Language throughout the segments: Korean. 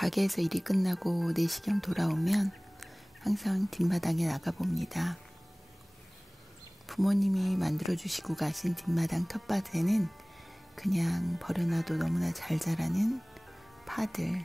가게에서 일이 끝나고 4시경 돌아오면 항상 뒷마당에 나가봅니다. 부모님이 만들어주시고 가신 뒷마당 텃밭에는 그냥 버려놔도 너무나 잘 자라는 파들,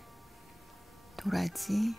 도라지,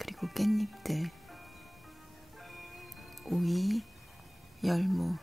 그리고 깻잎들, 오이, 열무.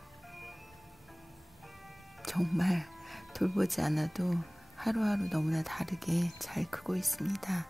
정말 돌보지 않아도 하루하루 너무나 다르게 잘 크고 있습니다.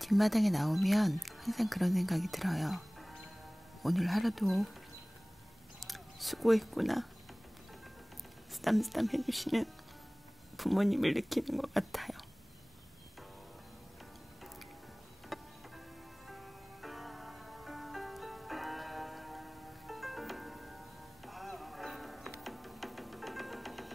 뒷마당에 나오면 항상 그런 생각이 들어요. 오늘 하루도 수고했구나. 쓰담쓰담 해주시는 부모님을 느끼는 것 같아요.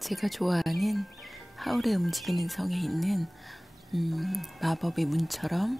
제가 좋아하는 하울의 움직이는 성에 있는 음, 마법의 문처럼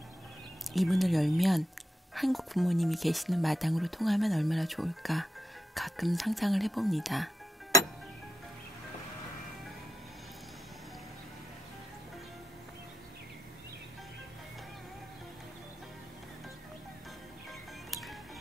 이 문을 열면 한국 부모님이 계시는 마당으로 통하면 얼마나 좋을까 가끔 상상을 해봅니다.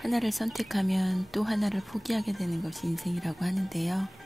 하나를 선택하면 또 하나를 포기하게 되는 것이 인생이라고 하는데요.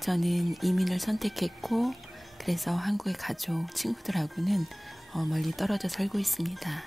저는 이민을 선택했고, 그래서 한국의 가족, 친구들하고는 어, 멀리 떨어져 살고 있습니다.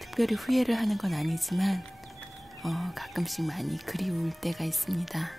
특별히 후회를 하는 건 아니지만, 어, 가끔씩 많이 그리울 때가 있습니다.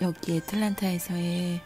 여기 애틀란타에서의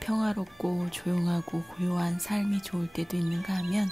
평화롭고 조용하고 고요한 삶이 좋을 때도 있는가 하면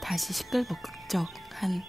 다시 시끌벅적한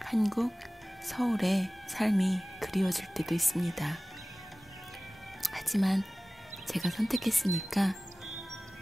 한국, 서울의 삶이 그리워질 때도 있습니다. 하지만 제가 선택했으니까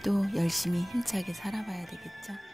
또 열심히 힘차게 살아봐야 되겠죠.